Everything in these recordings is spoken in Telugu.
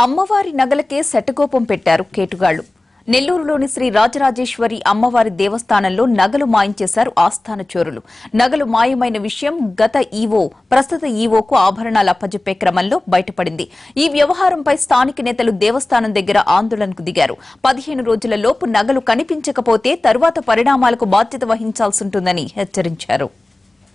అమ్మవారి నగలకే శటకోపం పెట్టారు కేటుగాళ్ళు నెల్లూరులోని శ్రీ రాజరాజేశ్వరి అమ్మవారి దేవస్థానంలో నగలు మాయించేశారు ఆస్థాన చోరులు. నగలు మాయమైన విషయం గత ఈవో ప్రస్తుత ఈవోకు ఆభరణాలు అప్పజెప్పే క్రమంలో బయటపడింది. ఈ వ్యవహారంపై స్థానిక నేతలు దేవస్థానం దగ్గర ఆందోళనకు దిగారు. పదిహేను రోజుల లోపు నగలు కనిపించకపోతే తరువాత పరిణామాలకు బాధ్యత వహించాల్సి ఉంటుందని హెచ్చరించారు.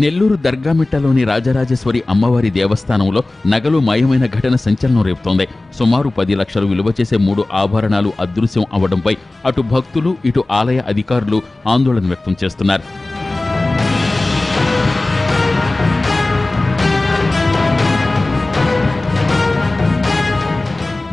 నెల్లూరు దర్గామిట్టలోని రాజరాజేశ్వరి అమ్మవారి దేవస్థానంలో నగలు మాయమైన ఘటన సంచలనం రేపుతోంది. సుమారు పది లక్షలు విలువ చేసే మూడు ఆభరణాలు అదృశ్యం అవడంపై అటు భక్తులు ఇటు ఆలయ అధికారులు ఆందోళన వ్యక్తం చేస్తున్నారు.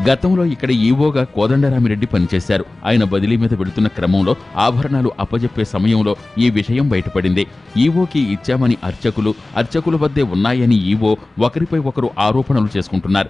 గతంలో ఇక్కడ ఈవోగా కోదండరామిరెడ్డి పనిచేశారు. ఆయన బదిలీ మీద వెళుతున్న క్రమంలో ఆభరణాలు అప్పజెప్పే సమయంలో ఈ విషయం బయటపడింది. ఈవోకి ఇచ్చామని అర్చకులు అర్చకుల వద్దే ఉన్నాయని ఈవో ఒకరిపై ఒకరు ఆరోపణలు చేసుకుంటున్నారు.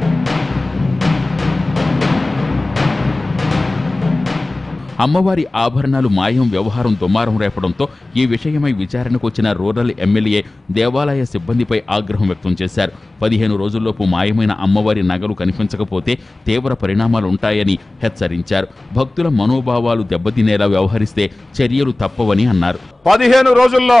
అమ్మవారి ఆభరణాలు మాయం వ్యవహారం దుమారం రేపడంతో ఈ విషయమై విచారణకు వచ్చిన రూరల్ ఎమ్మెల్యే దేవాలయ సిబ్బందిపై ఆగ్రహం వ్యక్తం చేశారు. పదిహేను రోజుల్లోపు మాయమైన అమ్మవారి నగలు కనిపించకపోతే తీవ్ర పరిణామాలు ఉంటాయని హెచ్చరించారు. భక్తుల మనోభావాలు దెబ్బతినేలా వ్యవహరిస్తే చర్యలు తప్పవని అన్నారు. పదిహేను రోజుల్లో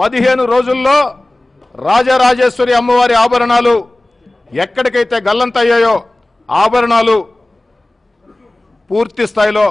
పదిహేను రోజుల్లో రాజరాజేశ్వరి అమ్మవారి ఆభరణాలు ఎక్కడికైతే గల్లంతయ్యాయో ఆభరణాలు పూర్తి స్థాయిలో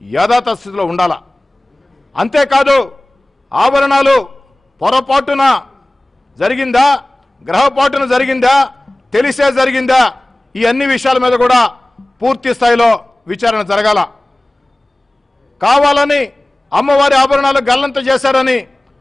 యథాత స్థితిలో ఉండాల? అంతేకాదు ఆభరణాలు పొరపాటున జరిగిందా? గ్రహపాటున జరిగిందా? తెలిసే జరిగిందా? ఈ అన్ని విషయాల మీద కూడా పూర్తి స్థాయిలో విచారణ జరగాల. కావాలని అమ్మవారి ఆభరణాలు గల్లంత చేశారని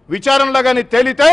విచారణలో కానీ తేలితే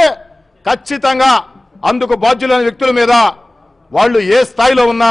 ఖచ్చితంగా అందుకు బాధ్యులైన వ్యక్తుల మీద వాళ్ళు ఏ స్థాయిలో ఉన్నా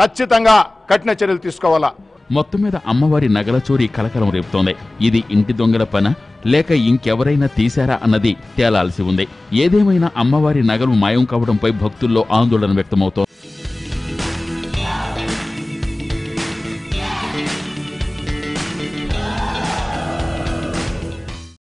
ఖచ్చితంగా కఠిన చర్యలు తీసుకోవాలా. మొత్తం మీద అమ్మవారి నగల చోరీ కలకలం రేపుతోంది. ఇది ఇంటి దొంగల పన? లేక ఇంకెవరైనా తీశారా అన్నది తేలాల్సి ఉంది. ఏదేమైనా అమ్మవారి నగలు మాయం కావడంపై భక్తుల్లో ఆందోళన వ్యక్తమవుతోంది.